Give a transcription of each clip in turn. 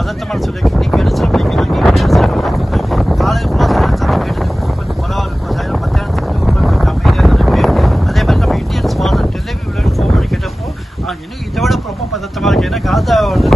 பதட்டமான சொல்லி இன்னைக்கு எடுத்துல படிக்கிறாங்க இன்னைக்கு எடுத்துல காலையில் ஃபுல்லாக சாயங்காலம் சத்தம் கொஞ்சம் பரவாயில்ல இப்போ சைலண்ட் மத்தியானத்துக்கு ரொம்ப கொஞ்சம் அமைதியாக தான் அதே மாதிரி நம்ம இந்தியன்ஸ் வாழ்ற டெலிவியூலன்னு ஃபோன் பண்ணி கேட்டப்போ அவங்க இன்னும் இதை விட ரொம்ப பதட்டமாக இருக்கு. ஏன்னா காதா வந்து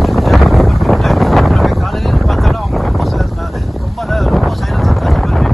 காலையில் பார்த்தாலும் அவங்க ரொம்ப silent- ரொம்ப நே- ரொம்ப சைலன்ஸ் அங்கே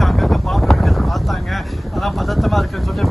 அங்கங்கே பாம்பு இருக்கிறத பார்த்தாங்க. அதான் பதட்டமாக இருக்குன்னு சொல்லிட்டு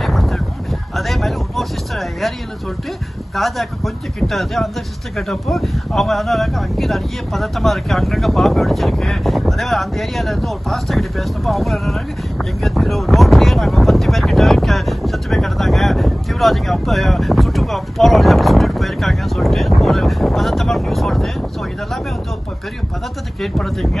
சிஸ்டர் சொல்லிட்டு காஜாக்கு கொஞ்சம் கிட்டாது. அந்த சிஸ்டர் கேட்டப்போ அவங்க அதனால அங்கேயும் நிறைய பதட்டமாக இருக்குது அங்கங்கே பாம்பு அடிச்சிருக்கு அதே மாதிரி அந்த ஏரியாவில் இருந்து ஒரு பாஸ்டர் கிட்ட பேசினப்போ அவங்க என்னன்னாங்க எங்கள் ரோட்லேயே நாங்கள் பத்து பேர் கிட்ட க- செத்து போய் கிடந்தாங்க சிவராஜிங்க அப்போ சுட்டு போகிற வழியில் போயிருக்காங்கன்னு சொல்லிட்டு ஒரு பதட்டமான நியூஸ் வருது. ஸோ இதெல்லாமே வந்து இப்போ பெரிய பதட்டத்தை கிரியேட் பண்ணுறதுங்க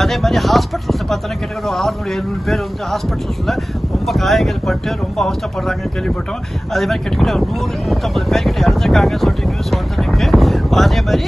அதே மாதிரி ஹாஸ்பிட்டல்ஸில் பார்த்தோன்னா கிட்டத்தட்ட ஒரு ஆறுநூறு எழுநூறு பேர் வந்து ஹாஸ்பிட்டல்ஸில் ரொம்ப காயங்கள் பட்டு ரொம்ப அவஸ்தப்படுறாங்கன்னு கேள்விப்பட்டோம். அதே மாதிரி கிட்டத்தட்ட ஒரு நூறு நூற்றம்பது பேர்கிட்ட இறந்துருக்காங்கன்னு சொல்லிட்டு நியூஸ் வந்துருக்கு அதே மாதிரி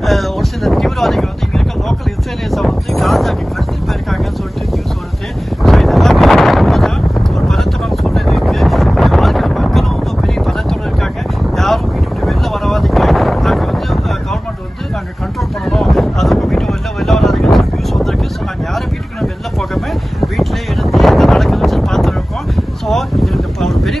ஒரு சில தீவிரவாதிகள் வந்து இங்கே இருக்க லோக்கல் இஸ்ரேலியஸை வந்து காசாக்கு கடத்திட்டு போயிருக்காங்கன்னு சொல்லிட்டு நியூஸ் வருது ஸோ இதெல்லாமே உண்மைதான் ஒரு பதட்டமான சூழ்நிலை இருக்குது இங்கே வாழ்க்கிற மக்களும் வந்து பெரிய பதத்தோடு இருக்காங்க யாரும் வீட்டு விட்டு வெளில வராதீங்க நாங்கள் வந்து கவர்மெண்ட் வந்து நாங்கள் கண்ட்ரோல் பண்ணணும். அது உங்கள் வீட்டு வெளில வெளில வராதுங்க சொல்லி நியூஸ் வந்திருக்கு. ஸோ நாங்கள் யாரும் வீட்டுக்கு நான் வெளில போகாமல் வீட்டிலே இருந்து என்ன நடக்குதுன்னு சொல்லி பார்த்துருக்கோம். ஸோ இது ஒரு பெரிய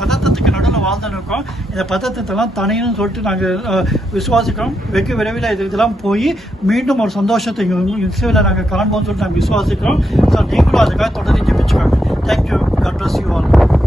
பதத்தத்துக்கு நடுவில் வாழ்ந்துருக்கோம். இந்த பதத்தத்தெல்லாம் தனியணும்னு சொல்லிட்டு நாங்கள் விசுவாசிக்கிறோம். வெகு விரைவில் இது இதெல்லாம் போய் மீண்டும் ஒரு சந்தோஷத்தை இங்கே நாங்கள் காண்போம்னு சொல்லிட்டு நாங்கள் விசுவாசிக்கிறோம். ஸோ நீங்களும் அதுக்காக தொடர்ந்து ஜெபிச்சுக்கோங்க. Thank you God bless you all